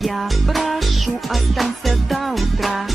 Я прошу, останься до утра.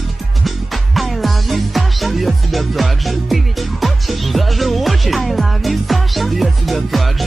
I love you, Саша. Я тебя так же. Ты ведь хочешь? Даже очень. I love you, Саша. Я тебя так же.